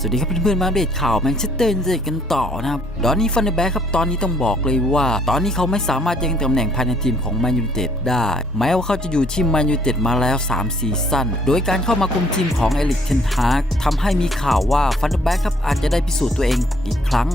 สวัสดีครับเพื่อนๆ มาอัปเดตข่าวแมนเชสเตอร์ยูไนเต็ดกันต่อนะครับดอนนี่ฟันเดอร์แบ็กครับตอนนี้ต้องบอกเลยว่า ตอนนี้เขาไม่สามารถยังตำแหน่งภายในทีมของแมนยูไนเต็ดได้ แม้ว่าเขาจะอยู่ที่แมนยูไนเต็ดมาแล้ว 3 ซีซั่น โดยการเข้ามาคุมทีมของเอลิกเทนฮากทำให้มีข่าวว่าฟันเดอร์แบ็กครับอาจจะได้พิสูจน์ตัวเองอีกครั้ง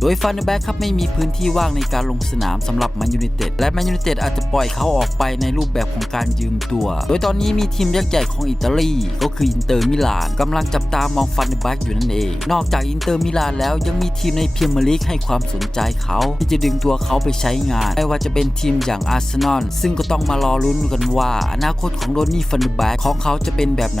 โดยฟันเดอร์แบ็กครับไม่มีพื้นที่ว่างในการลงสนามสำหรับแมนยูไนเต็ดและแมนยูไนเต็ดอาจจะปล่อยเขาออกไปในรูปแบบของการยืมตัว โดยตอนนี้มีทีมยักษ์ใหญ่ของอิตาลีก็คืออินเตอร์มิลานกำลังจับตามองฟันเดอร์แบ็กอยู่นั่นเอง นอกจากอินเตอร์มิลานแล้วยังมีทีมในพรีเมียร์ลีกให้ความสนใจเขาที่จะดึงตัวเขาไปใช้งาน ไม่ว่าจะเป็นทีมอย่างอาร์เซนอลซึ่งก็ต้องมารอลุ้นกันว่า อนาคตของโดนี่ฟันเดอร์แบ็กของเขาจะเป็นแบบไหน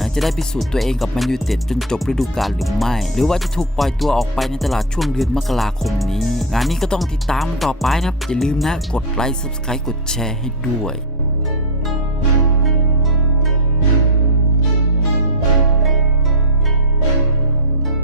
จะได้พิสูจน์ตัวเองกับแมนยูไนเต็ดจนจบฤดูกาลหรือไม่ หรือว่าจะถูกปล่อยตัวออกไปในตลาดช่วงเดือนมกราคมนี้ งานนี้ก็ต้องติดตามมันต่อไปนะครับ อย่าลืมนะ กดไลค์ subscribe กดแชร์ให้ด้วย